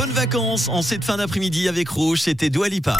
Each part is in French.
bonnes vacances en cette fin d'après-midi avec Rouge, c'était Dua Lipa.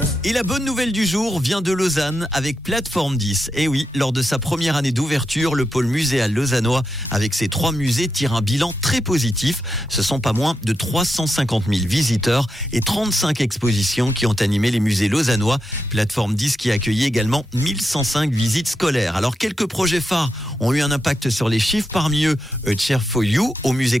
Et la bonne nouvelle du jour vient de Lausanne avec Plateforme 10. Et oui, lors de sa première année d'ouverture, le pôle muséal lausannois, avec ses trois musées, tire un bilan très positif. Ce sont pas moins de 350 000 visiteurs et 35 expositions qui ont animé les musées lausannois. Plateforme 10 qui a accueilli également 1105 visites scolaires. Alors, quelques projets phares ont eu un impact sur les chiffres. Parmi eux, A Chair for You au musée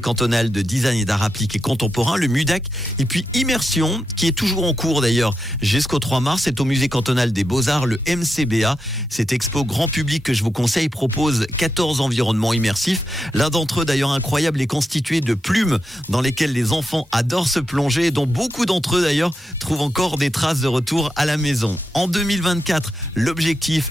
cantonal de design et d'art appliqué contemporain, le MUDAC, et puis Immersion, qui est toujours en cours d'ailleurs jusqu'au 3 mars. C'est au musée cantonal des Beaux-Arts, le MCBA. Cette expo grand public que je vous conseille propose 14 environnements immersifs. L'un d'entre eux, d'ailleurs incroyable, est constitué de plumes dans lesquelles les enfants adorent se plonger dont beaucoup d'entre eux, d'ailleurs, trouvent encore des traces de retour à la maison. En 2024, l'objectif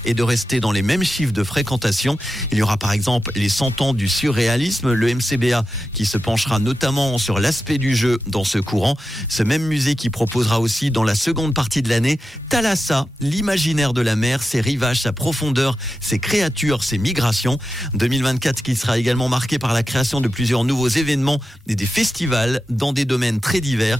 est de rester dans les mêmes chiffres de fréquentation. Il y aura par exemple les 100 ans du surréalisme, le MCBA qui se penchera notamment sur l'aspect du jeu dans ce courant. Ce même musée qui proposera aussi dans la seconde partie de l'année Thalassa, l'imaginaire de la mer, ses rivages, sa profondeur, ses créatures, ses migrations. 2024 qui sera également marqué par la création de plusieurs nouveaux événements et des festivals dans des domaines très divers.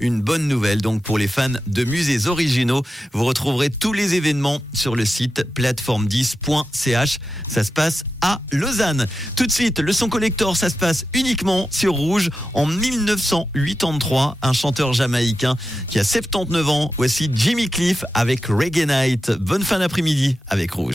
Une bonne nouvelle donc pour les fans de musées originaux. Vous retrouverez tous les événements sur le site plateforme10.ch. Ça se passe à Lausanne. Tout de suite, le son collector, ça se passe uniquement sur Rouge en 1983. Un chanteur jamaïcain qui a 79 ans. Voici Jimmy Cliff avec Reggae Night. Bonne fin d'après-midi avec Rouge.